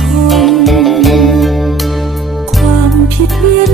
คน ความผิดเพี้ยน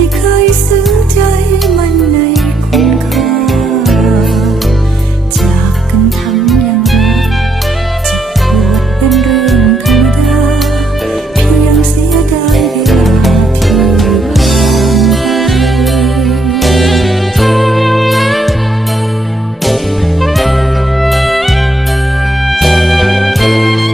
ที่เคยซื้อใจมันใน